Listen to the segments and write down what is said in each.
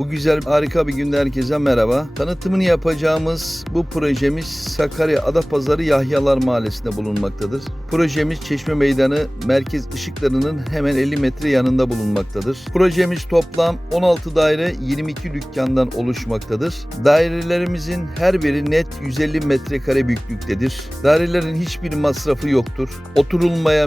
Bu güzel harika bir günde herkese merhaba. Tanıtımını yapacağımız bu projemiz Sakarya Adapazarı Yahyalar Mahallesi'nde bulunmaktadır. Projemiz Çeşme Meydanı merkez ışıklarının hemen 50 metre yanında bulunmaktadır. Projemiz toplam 16 daire 22 dükkandan oluşmaktadır. Dairelerimizin her biri net 150 metrekare büyüklüktedir. Dairelerin hiçbir masrafı yoktur. Oturulmaya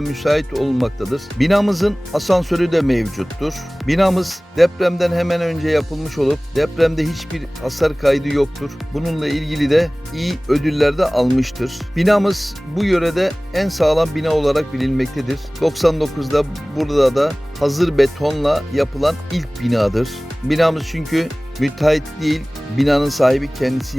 müsait olmaktadır. Binamızın asansörü de mevcuttur. Binamız depremden hemen önce yapılmış olup depremde hiçbir hasar kaydı yoktur. Bununla ilgili de iyi ödüller de almıştır. Binamız bu yörede en sağlam bina olarak bilinmektedir. 99'da burada da hazır betonla yapılan ilk binadır. Binamız çünkü müteahhit değil, binanın sahibi kendisi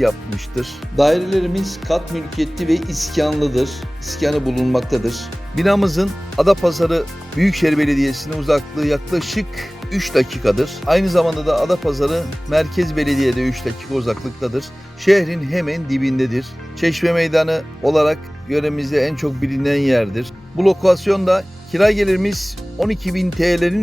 yapmıştır. Dairelerimiz kat mülkiyetli ve iskanlıdır. İskanı bulunmaktadır. Binamızın Adapazarı Büyükşehir Belediyesi'ne uzaklığı yaklaşık 3 dakikadır. Aynı zamanda da Adapazarı Merkez Belediye'de 3 dakika uzaklıktadır. Şehrin hemen dibindedir. Çeşme Meydanı olarak yöremizde en çok bilinen yerdir. Bu lokasyonda kira gelirimiz 12.000 TL'nin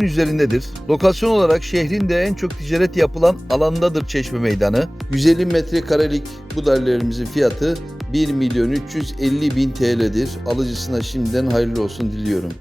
üzerindedir. Lokasyon olarak şehrin de en çok ticaret yapılan alandadır Çeşme Meydanı. 150 metrekarelik bu dairelerimizin fiyatı 1 milyon 350 bin TL'dir. Alıcısına şimdiden hayırlı olsun diliyorum.